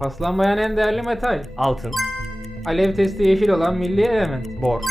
Paslanmayan en değerli metal. Altın. Alev testi yeşil olan milli element. Bor.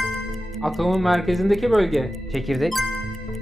Atomun merkezindeki bölge. Çekirdek.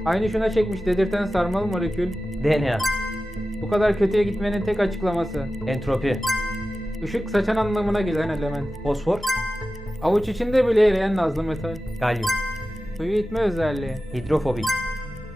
Aynı şuna çekmiş dedirten sarmalı molekül. DNA. Bu kadar kötüye gitmenin tek açıklaması. Entropi. Işık saçan anlamına gelen element. Fosfor. Avuç içinde bile eriyen nazlı metal. Galyum. Suyu itme özelliği. Hidrofobik.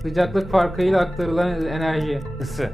Sıcaklık farkıyla aktarılan enerji. Isı.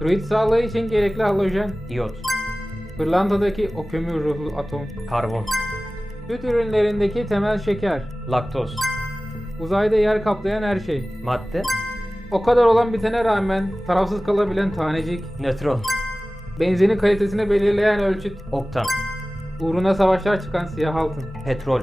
Druid sağlığı için gerekli halojen. İyot. Pırlantadaki o kömür ruhlu atom. Karbon. Süt ürünlerindeki temel şeker. Laktoz. Uzayda yer kaplayan her şey. Madde. O kadar olan bitene rağmen tarafsız kalabilen tanecik. Nötron. Benzinin kalitesini belirleyen ölçüt. Oktan. Uğruna savaşlar çıkan siyah altın. Petrol.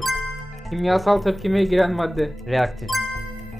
Kimyasal tepkimeye giren madde. Reaktif.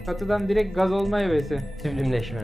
Katıdan direkt gaz olma hevesi. Süblimleşme.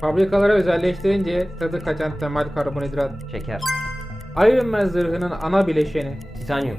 Fabrikalara özelleştirince tadı kaçan temel karbonhidrat. Şeker. Iron Man zırhının ana bileşeni. Titanyum.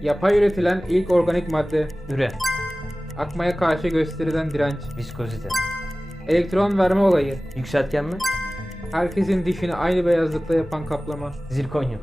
Yapay üretilen ilk organik madde. Üre. Akmaya karşı gösterilen direnç. Viskozite. Elektron verme olayı. Yükseltgen mi? Herkesin dişini aynı beyazlıkta yapan kaplama. Zirkonyum.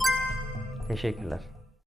Teşekkürler.